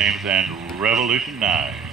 and revolutionize.